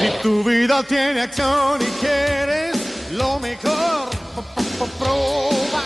Si tu vida tiene acción y quieres lo mejor, proba.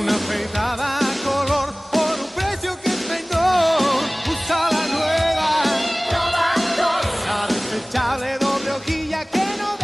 Una afeitada color por un precio que es menor. Usa la nueva. Proba La desechable doble hojilla que no